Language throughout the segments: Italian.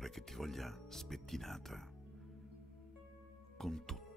amore che ti voglia spettinata, con tutto.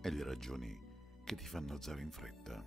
E le ragioni che ti fanno alzare in fretta,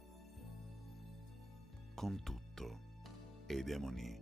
con tutto e i demoni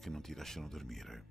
che non ti lasciano dormire.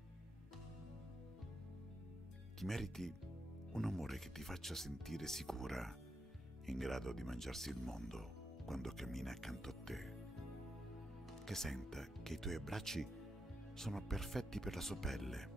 Ti meriti un amore che ti faccia sentire sicura, in grado di mangiarsi il mondo quando cammina accanto a te, che senta che i tuoi abbracci sono perfetti per la sua pelle.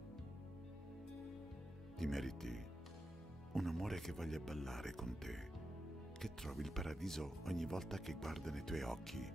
Ti meriti un amore che voglia ballare con te, che trovi il paradiso ogni volta che guarda nei tuoi occhi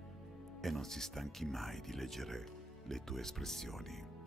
e non si stanchi mai di leggere le tue espressioni.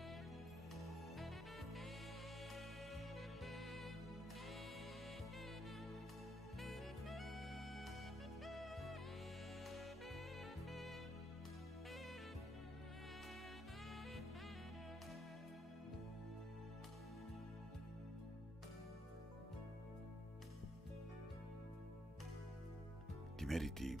Meriti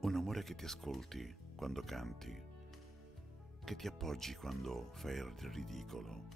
un amore che ti ascolti quando canti, che ti appoggi quando fai il ridicolo,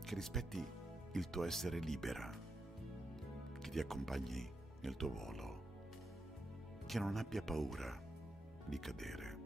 che rispetti il tuo essere libera, che ti accompagni nel tuo volo, che non abbia paura di cadere.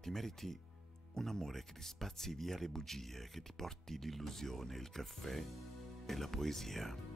Ti meriti un amore che ti spazi via le bugie, che ti porti l'illusione, il caffè e la poesia.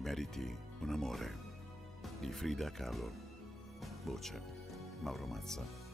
Ti meriti un amore di Frida Kahlo. Voce Mauro Mazza.